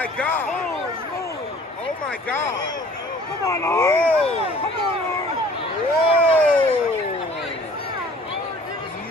my God. Oh, moly. Oh my God. Come on, Lord. Whoa. Come on, Lord. Whoa.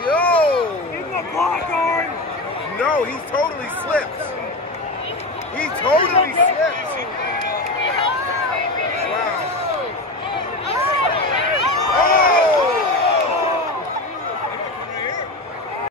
Yo. In the block, Lord. No, he totally slipped. He totally slipped.